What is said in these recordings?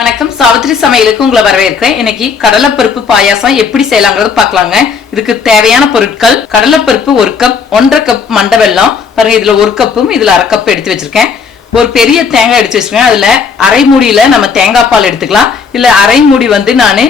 வணக்கம். சாவித்திரி சமையலுக்கு உங்களை வரவேற்கிறேன். இன்னைக்கு கடலைப்பருப்பு பாயாசம் எப்படி செய்யலாங்கிறது பார்க்கலாங்க. இதுக்கு தேவையான பொருட்கள் கடலைப்பருப்பு ஒரு கப் ஒன்றரை கப் மண்டை வெள்ளம் பாருங்க இதுல ஒரு கப்பும் இதுல அரை கப் எடுத்து வச்சிருக்கேன். ஒரு பெரிய தேங்காய் எடுத்து வச்சிருக்கேன். அதுல அரை மூடியில நம்ம தேங்காய் பால் எடுத்துக்கலாம். இல்ல அரை மூடி வந்து நானு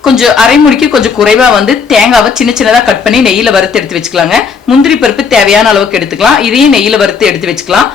கொஞ்சம் அரை முடிக்கு கொஞ்சம் குறைவா வந்து தேங்காவை சின்ன சின்னதா கட் பண்ணி நெய்யில வறுத்து எடுத்து வச்சுக்கலாங்க. முந்திரி பருப்பு தேவையான அளவுக்கு எடுத்துக்கலாம். இதையும் நெய்யில வறுத்து எடுத்து வச்சுக்கலாம்.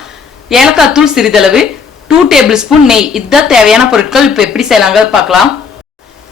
ஏலக்காய் தூள் சிறிதளவு டூ டேபிள் ஸ்பூன் நெய். இதுதான் தேவையான பொருட்கள். இப்போ எப்படி செய்யலாங்க பார்க்கலாம்.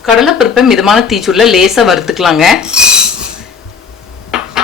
கடலைப்பருப்பை மிதமான தீச்சூள்ல லேசாக வறுத்துக்கலாங்க.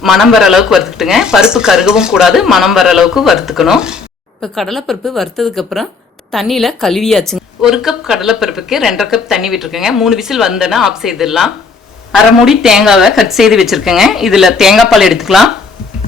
மணம் வர அளவுக்கு வறுத்துக்கிட்டுங்க. பருப்பு கருகவும் கூடாது. மணம் வர அளவுக்கு வறுத்துக்கணும். இப்போ கடலைப்பருப்பு வறுத்ததுக்கு அப்புறம் கழுவியாச்சுங்க. ஒரு கப் கடலைப்பருப்புக்கு ரெண்டரை கப் தண்ணி விட்டுருக்கேங்க. மூணு விசில் வந்தேன்னா ஆஃப் செய்திடலாம். அரை மூடி தேங்காவை கட் செய்து வச்சுருக்கேங்க. இதில் தேங்காய் பால் எடுத்துக்கலாம்.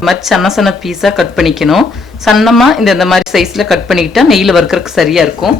மாதிரி சன்ன சன்ன பீஸாக கட் பண்ணிக்கணும். சன்னமாக இந்த இந்த மாதிரி சைஸில் கட் பண்ணிக்கிட்டா நெய்யில் வறுக்கிறதுக்கு சரியாக இருக்கும்.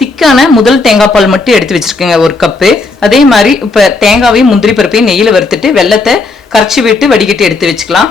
திக்கான முதல் தேங்காய் பால் மட்டும் எடுத்து வச்சுருக்கேங்க ஒரு கப்பு அதே மாதிரி இப்போ தேங்காவையும் முந்திரி பருப்பையும் நெய்யில் வறுத்துட்டு வெள்ளத்தை கரைச்சி விட்டு வடிகட்டி எடுத்து வச்சுக்கலாம்.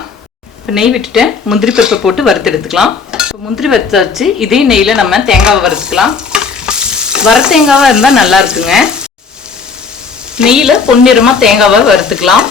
இப்போ நெய் விட்டுட்டு முந்திரி பருப்பை போட்டு வறுத்து எடுத்துக்கலாம். இப்போ முந்திரி வறுத்தாச்சு இதே நெய்யில் நம்ம தேங்காவை வறுத்துக்கலாம். வர தேங்காவாக இருந்தால் நல்லா இருக்குங்க. நெய்யில் பொன்னிறமாக தேங்காவை வறுத்துக்கலாம்.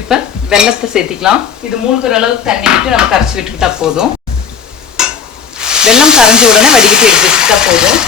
இப்போ வெள்ளத்தை சேர்த்திக்கலாம். இது மூழ்கிற அளவுக்கு தண்ணி விட்டு நம்ம கரைச்சி விட்டுக்கிட்டா போதும். வெள்ளம் கரைஞ்ச உடனே வடிகட்டி எடுத்து வச்சுக்கிட்டா போதும்.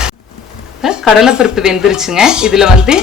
இப்போ கடலைப்பருப்பு வெந்துருச்சுங்க. இதில் வந்து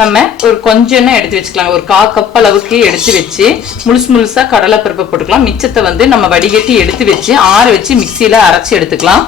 நம்ம ஒரு கொஞ்சம் எடுத்து வச்சுக்கலாம். ஒரு கா கப் அளவுக்கு எடுத்து வச்சு முழுசு முழுசா கடலைப்பருப்பை போட்டுக்கலாம். மிச்சத்தை வந்து நம்ம வடிகட்டி எடுத்து வச்சு ஆற வச்சு மிக்சியில் அரைச்சி எடுத்துக்கலாம்.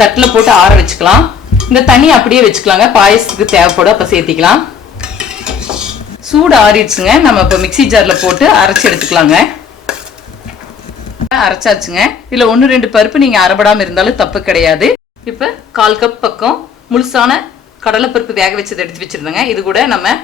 தட்டில் போட்டு ஆற வச்சுக்கலாம். இந்த தண்ணி அப்படியே வச்சுக்கலாங்க. பாயசத்துக்கு தேவைப்படும் அப்போ சேர்த்திக்கலாம். சூடு ஆறிடுச்சுங்க. நம்ம இப்போ மிக்ஸி ஜாரில் போட்டு அரைச்சி எடுத்துக்கலாங்க. அரைச்சாச்சுங்க. இதில் ஒன்று ரெண்டு பருப்பு நீங்கள் அரைபடாமல் இருந்தாலும் தப்பு கிடையாது. இப்போ கால் கப் பக்கம் முழுசான கடலைப்பருப்பு வேக வச்சதை எடுத்து வச்சிருந்தேங்க. இது கூட நம்ம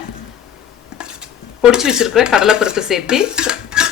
பொடிச்சு வச்சிருக்கிற கடலைப்பருப்பு சேர்த்து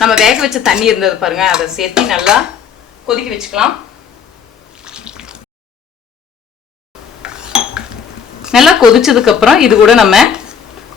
நம்ம வேக வச்ச தண்ணி இருந்தது பாருங்கள் அதை சேர்த்து நல்லா கொதிக்க வச்சுக்கலாம். நல்லா கொதிச்சதுக்கப்புறம் இது கூட நம்ம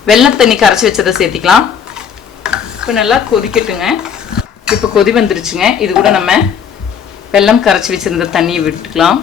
வெள்ளை தண்ணி கரைச்சி வச்சதை சேர்த்திக்கலாம். இப்போ நல்லா கொதிக்கட்டுங்க. இப்போ கொதி வந்துருச்சுங்க. இது கூட நம்ம வெல்லம் கரைச்சி வச்சிருந்த தண்ணியை விட்டுக்கலாம்.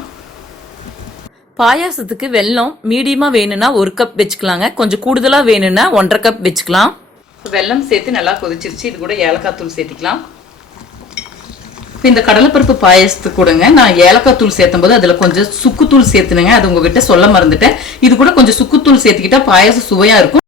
பாயாசத்துக்கு வெல்லம் மீடியமா வேணும்னா ஒரு கப் வச்சுக்கலாங்க. கொஞ்சம் கூடுதலா வேணும்னா ஒன்றரை கப் வச்சுக்கலாம். வெல்லம் சேர்த்து நல்லா கொதிச்சிருச்சு. இது கூட ஏலக்காய் தூள் சேர்த்திக்கலாம். இப்போ இந்த கடலைப்பருப்பு பாயசத்துக்கு கூடங்க நான் ஏலக்காய் தூள் சேர்த்தும் போது அதில் கொஞ்சம் சுக்குத்தூள் சேர்த்துனுங்க. அது உங்ககிட்ட சொல்ல மறந்துட்டேன். இது கூட கொஞ்சம் சுக்குத்தூள் சேர்த்துக்கிட்டா பாயாசம் சுவையா இருக்கும்.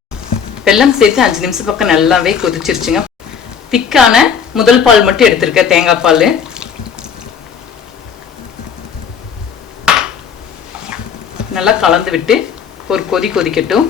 வெல்லம் சேர்த்து அஞ்சு நிமிஷம் பக்கம் நல்லாவே கொதிச்சிருச்சுங்க. திக்கான முதல் பால் மட்டும் எடுத்திருக்கேன் தேங்காய் பால். நல்லா கலந்து விட்டு ஒரு கொதி கொதிக்கட்டும்.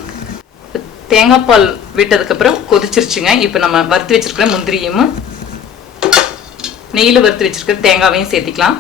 தேங்காய் பால் விட்டதுக்கப்புறம் கொதிச்சிருச்சுங்க. இப்போ நம்ம வறுத்து வச்சிருக்கிற முந்திரியும் நெய்யில் வறுத்து வச்சிருக்கிற தேங்காவையும் சேர்த்திக்கலாம்.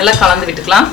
நல்லா கலந்து விட்டுக்கலாம்.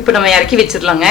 இப்போ நம்ம இறக்கி வச்சிடலாங்க.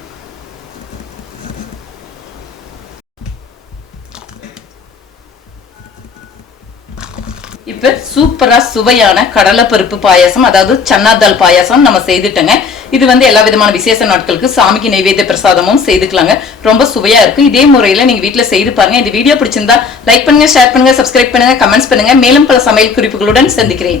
இப்ப சூப்பரா சுவையான கடலைப்பருப்பு பாயாசம் அதாவது சன்னாதால் பாயாசம் நம்ம செய்துட்டோங்க. இது வந்து எல்லா விதமான விசேஷ நாட்களுக்கு சாமிக்கு நைவேத்திய பிரசாதமும் செய்துக்கலாங்க. ரொம்ப சுவையா இருக்கும். இதே முறையில நீங்க வீட்டில் செய்து பாருங்க. இந்த வீடியோ பிடிச்சிருந்தா லைக் பண்ணுங்க ஷேர் பண்ணுங்க சப்ஸ்கிரைப் பண்ணுங்க கமெண்ட்ஸ் பண்ணுங்க. மேலும் பல சமையல் குறிப்புகளுடன் சந்திக்கிறேன்.